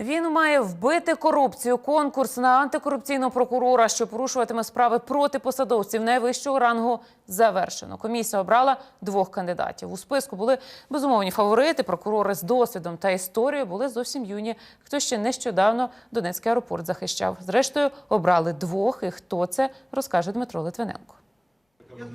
Він має вбити корупцію. Конкурс на антикорупційного прокурора, що порушуватиме справи проти посадовців найвищого рангу, завершено. Комісія обрала двох кандидатів. У списку були безумовні фаворити. Прокурори з досвідом та історією були зовсім юні. Хто ще нещодавно Донецький аеропорт захищав. Зрештою, обрали двох. І хто це розкаже Дмитро Литвиненко.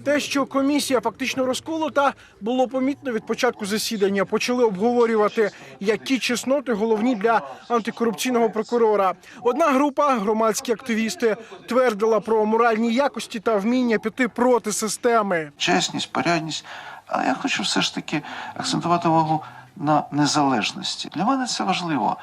Те, що комісія фактично розколота, було помітно від початку засідання. Почали обговорювати, які чесноти головні для антикорупційного прокурора. Одна група, громадські активісти, твердила про моральні якості та вміння піти проти системи. чесність, порядність. Але я хочу все ж таки акцентувати увагу на незалежності. Для мене це важливо.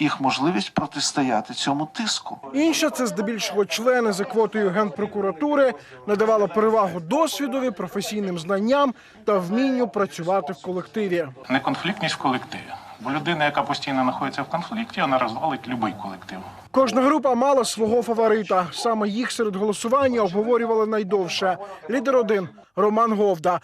Їх можливість протистояти цьому тиску. Інша це здебільшого члени за квотою генпрокуратури надавала перевагу досвідові, професійним знанням та вмінню працювати в колективі. неконфліктність в колективі. Бо людина, яка постійно знаходиться в конфлікті, вона розвалить будь-який колектив. Кожна група мала свого фаворита. Саме їх серед голосування обговорювали найдовше. Лідер один Роман Говда,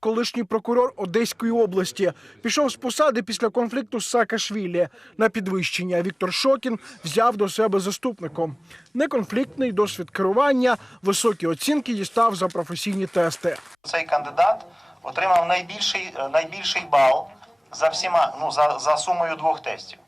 колишній прокурор Одеської області, пішов з посади після конфлікту з Саакашвілі на підвищення. Віктор Шокін взяв до себе заступником. Неконфліктний досвід керування, високі оцінки дістав за професійні тести. цей кандидат отримав найбільший, е, найбільший бал за всіма, ну за, за сумою двох тестів.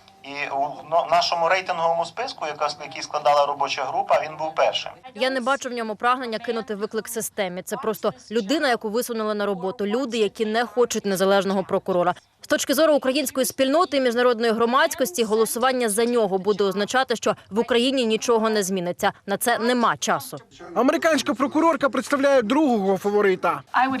І у но- нашому рейтинговому списку, яка, який складала робоча група, він був першим. Я не бачу в ньому прагнення кинути виклик системі. Це просто людина, яку висунули на роботу. Люди, які не хочуть незалежного прокурора. Точки зору української спільноти і міжнародної громадськості, голосування за нього буде означати, що в Україні нічого не зміниться. На це нема часу. Американська прокурорка представляє другого фаворита. I would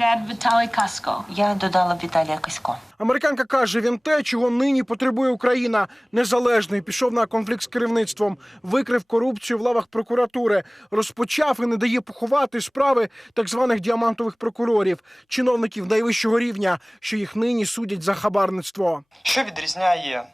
add Vitaly Kasko. Я додала Віталія Касько. Американка каже, він те, чого нині потребує Україна. Незалежний пішов на конфлікт з керівництвом, викрив корупцію в лавах прокуратури, розпочав і не дає поховати справи так званих діамантових прокурорів, чиновників найвищого рівня, що їх нині судять за хабарництво. Що відрізняє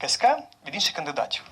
Каська від інших кандидатів?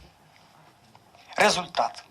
Результат.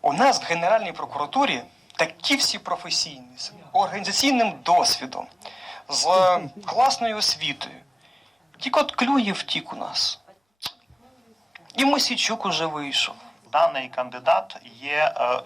У нас в Генеральній прокуратурі такі всі професійні, з організаційним досвідом, з класною освітою. Тільки от Клюєв втік у нас. І Мосійчук уже вийшов. Даний кандидат є е,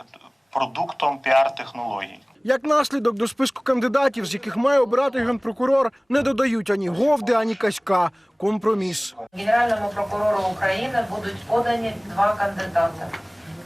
продуктом піар-технологій. Як наслідок до списку кандидатів, з яких має обирати генпрокурор, не додають ані Говди, ані Каська. Компроміс. Генеральному прокурору України будуть подані два кандидати.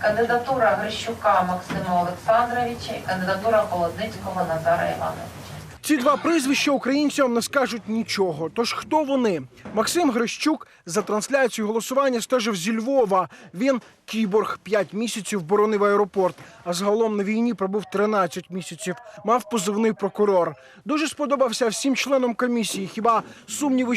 Кандидатура Грищука Максима Олександровича і кандидатура Холодницького Назара Івановича. Ці два прізвища українцям не скажуть нічого. Тож хто вони? Максим Грищук за трансляцією голосування стежив зі Львова. Він кіборг 5 місяців боронив аеропорт, а загалом на війні пробув 13 місяців. Мав позивний прокурор. Дуже сподобався всім членам комісії. Хіба сумніви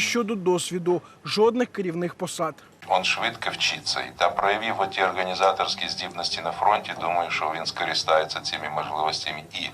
щодо досвіду, жодних керівних посад. Він швидко вчиться і та проявив ті організаторські здібності на фронті. Думаю, що він скористається цими можливостями і е,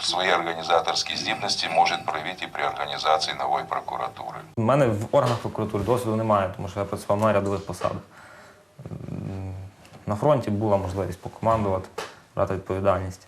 свої організаторські здібності може проявити при організації нової прокуратури. У мене в органах прокуратури досвіду немає, тому що я працював на рядових посадах. На фронті була можливість покомандувати, брати відповідальність.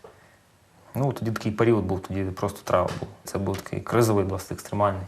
Ну, тоді такий період був, тоді просто треба було. Це був такий кризовий, досить екстремальний.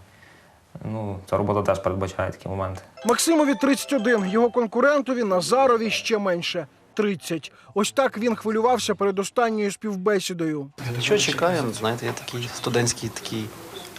Ну, ця робота теж передбачає такі моменти. Максимові 31, його конкурентові Назарові ще менше 30. Ось так він хвилювався перед останньою співбесідою. Що чекаємо? Знаєте, я такий студентський такий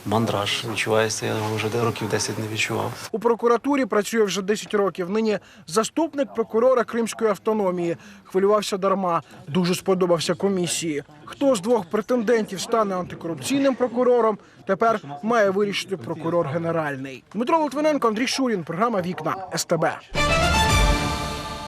мандраж відчувається. Я його вже років 10 не відчував. У прокуратурі працює вже 10 років. Нині заступник прокурора Кримської автономії. Хвилювався дарма. Дуже сподобався комісії. Хто з двох претендентів стане антикорупційним прокурором? Тепер має вирішити прокурор генеральний. Дмитро Литвиненко, Андрій Шурін. Програма Вікна СТБ.